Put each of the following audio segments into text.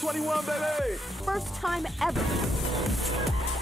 21, baby! First time ever.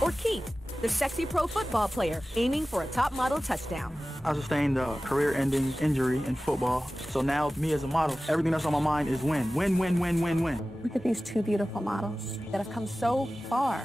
Or Keith, the sexy pro football player aiming for a top model touchdown. I sustained a career-ending injury in football. So now, me as a model, everything that's on my mind is win. Win, win, win, win, win. Look at these two beautiful models that have come so far.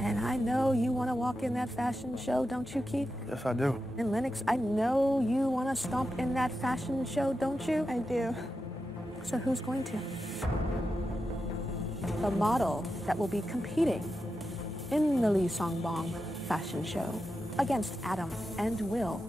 And I know you want to walk in that fashion show, don't you, Keith? Yes, I do. And Lenox, I know you want to stomp in that fashion show, don't you? I do. So who's going to? The model that will be competing in the Lie Sang Bong fashion show against Adam and Will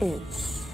is...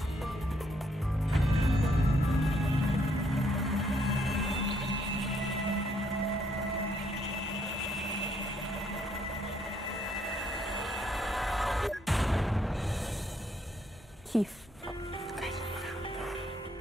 Keith.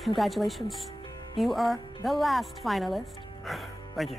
Congratulations. You are the last finalist. Thank you.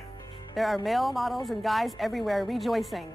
There are male models and guys everywhere rejoicing.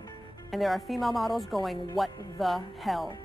And there are female models going, what the hell?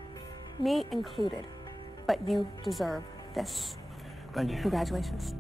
Me included. But you deserve this. Thank you. Congratulations.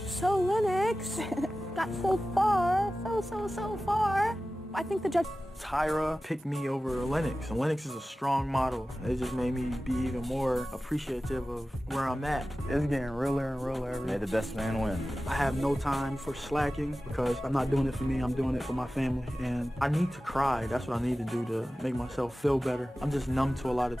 So Lenox got so far, so, so, so far. I think the judge... Tyra picked me over Lenox, and Lenox is a strong model. It just made me be even more appreciative of where I'm at. It's getting realer and realer every May the best man win. I have no time for slacking because I'm not doing it for me, I'm doing it for my family. And I need to cry. That's what I need to do to make myself feel better. I'm just numb to a lot of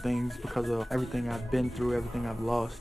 things because of everything I've been through, everything I've lost.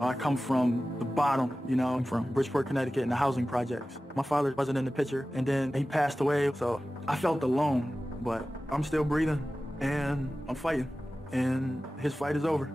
I come from the bottom, you know, I'm from Bridgeport, Connecticut in the housing projects. My father wasn't in the picture and then he passed away, so I felt alone, but I'm still breathing and I'm fighting and his fight is over.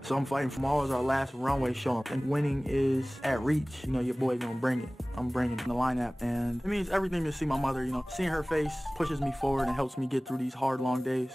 So I'm fighting tomorrow is our last runway show and winning is at reach. You know, your boy gonna bring it. I'm bringing the lineup and it means everything to see my mother, you know, seeing her face pushes me forward and helps me get through these hard, long days.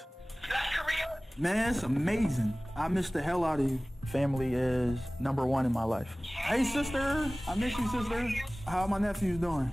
Man, it's amazing. I miss the hell out of you. Family is number one in my life. Hey, sister. I miss you, sister. How are my nephews doing?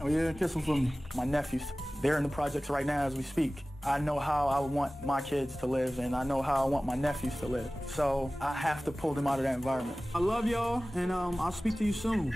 Oh, yeah? Kiss them for me. My nephews, they're in the projects right now as we speak. I know how I want my kids to live, and I know how I want my nephews to live. So I have to pull them out of that environment. I love y'all, and um, I'll speak to you soon.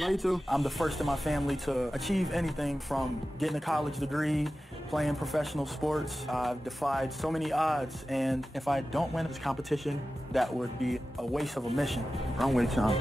Love you too. I'm the first in my family to achieve anything from getting a college degree, playing professional sports. I've defied so many odds, and if I don't win this competition, that would be a waste of a mission. Runway time.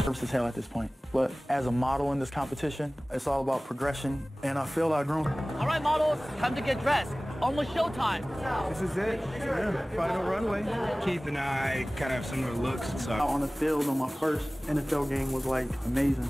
Nervous as hell at this point. But as a model in this competition, it's all about progression, and I feel I've grown. All right, models, time to get dressed. Almost showtime. This is it. Yeah, final runway. Keith and I kind of have similar looks, so. Out on the field on my first NFL game was like amazing.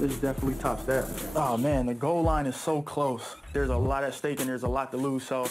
This definitely tops that. Oh man, the goal line is so close. There's a lot at stake and there's a lot to lose, so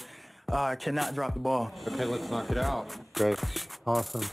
uh, I cannot drop the ball. Okay, let's knock it out. Great. Awesome.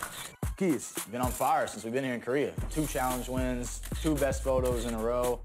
Keith's. been on fire since we've been here in Korea. Two challenge wins, two best photos in a row.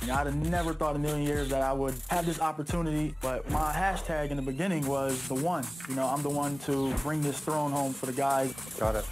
You know, I'd have never thought a million years that I would have this opportunity, but my hashtag in the beginning was the one. You know, I'm the one to bring this throne home for the guys. Got it.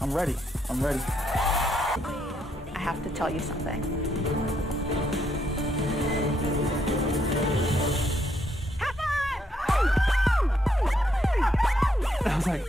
I'm ready. I'm ready. I have to tell you something. I was like,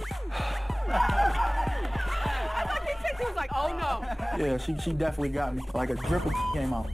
I thought Keith said was like, oh no. yeah, she, she definitely got me. Like a drip of came out.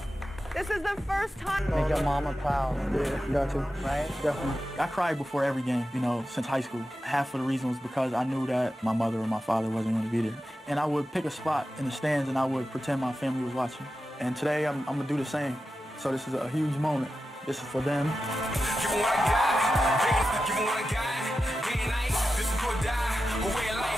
This is the first time. Make your mama proud. Yeah, you got to. Right? Definitely. I cried before every game, you know, since high school. Half of the reason was because I knew that my mother or my father wasn't going to be there. And I would pick a spot in the stands and I would pretend my family was watching. And today I'm, I'm going to do the same. So this is a huge moment. This is for them.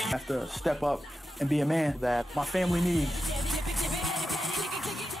I have to step up and be a man that my family needs.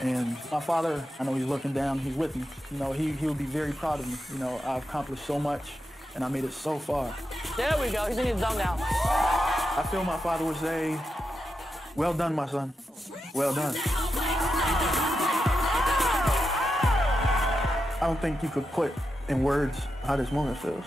And my father, I know he's looking down, he's with me. You know, he, he'll be very proud of me. You know, I've accomplished so much and I made it so far. There we go. He's in his zone now. I feel my father would say, well done, my son. Well done. I don't think you could put in words how this moment feels.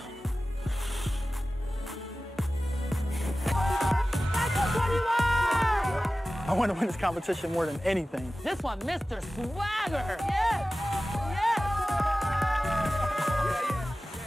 I want to win this competition more than anything. This one, Mr. Swagger.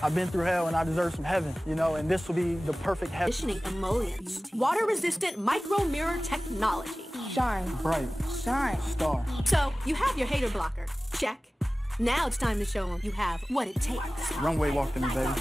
I've been through hell and I deserve some heaven, you know, and this will be the perfect heaven. Conditioning emollients. Water-resistant micro mirror technology. Shine. Bright. Shine. Star. So you have your hater blocker. Check. Now it's time to show them you have what it takes. Runway walk to me, baby.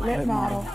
Lip model.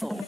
Beautiful.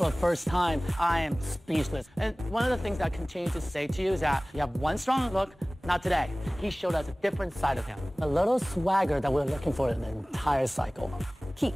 For the first time, I am speechless. And one of the things that I continue to say to you is that you have one strong look, not today. He showed us a different side of him. A little swagger that we're looking for in the entire cycle. Keith,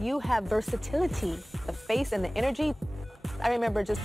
you have versatility, the face and the energy. I remember just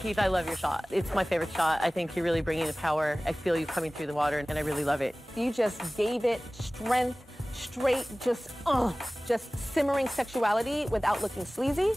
Keith, I love your shot. It's my favorite shot. I think you're really bringing the power. I feel you coming through the water, and I really love it. you just gave it strength, straight, just uh, just simmering sexuality without looking sleazy.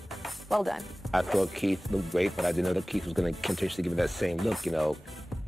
Well done. I thought Keith looked great, but I didn't know that Keith was going to continuously give me that same look, you know,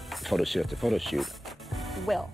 photo shoot after photo shoot. Will.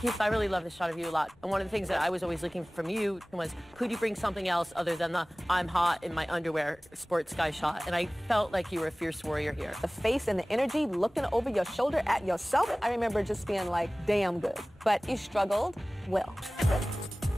Keith, I really love this shot of you a lot. And one of the things that I was always looking from you was, could you bring something else other than the I'm hot in my underwear sports guy shot? And I felt like you were a fierce warrior here. The face and the energy, looking over your shoulder at yourself. I remember just being like, damn good. But you struggled. Will.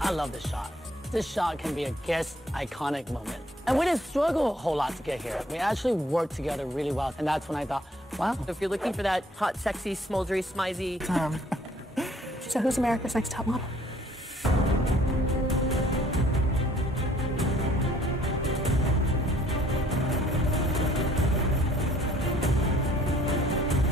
I love this shot. This shot can be a guest iconic moment. And we didn't struggle a whole lot to get here. We actually worked together really well. And that's when I thought, wow, So if you're looking for that hot, sexy, smoldery, smizy, um, So who's America's Next Top Model?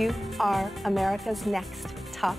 You are America's Next Top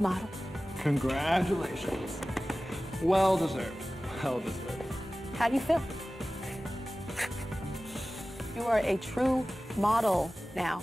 Model. Congratulations. Well deserved. Well deserved. How do you feel? You are a true model now.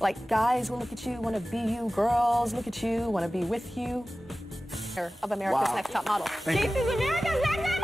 Like guys will look at you, want to be you. Girls look at you, want to be with you. Of America's Wow. Next Top Model. Thank you. Is America's Next Top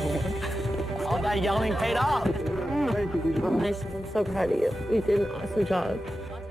Model! all that yelling paid off. Mm. Thank you. I'm so proud of you. You did an awesome job.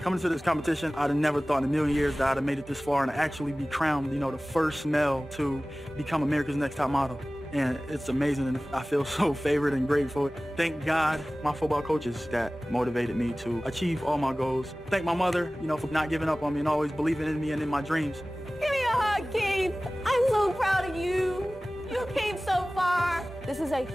Coming to this competition, I'd have never thought in a million years that I'd have made it this far and actually be crowned, you know, the first male to become America's Next Top Model. And it's amazing and I feel so favored and grateful. Thank God my football coaches that motivated me to achieve all my goals. Thank my mother, you know, for not giving up on me and always believing in me and in my dreams. Give me a hug, Keith. I'm so proud of you. You came so far. This is a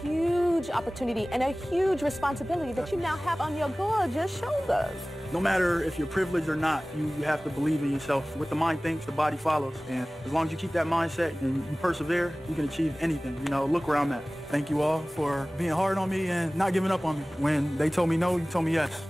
huge opportunity and a huge responsibility that you now have on your gorgeous shoulders. No matter if you're privileged or not, you, you have to believe in yourself. What the mind thinks, the body follows. And as long as you keep that mindset and you persevere, you can achieve anything. You know, look where I'm at. Thank you all for being hard on me and not giving up on me. When they told me no, you told me yes.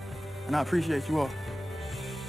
And I appreciate you all.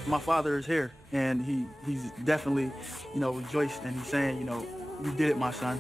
My father is here and he, he's definitely, you know, rejoiced and he's saying, you know, you did it, my son.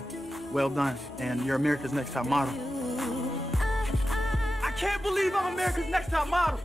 Well done. And you're America's next top model. I can't believe I'm America's next top model.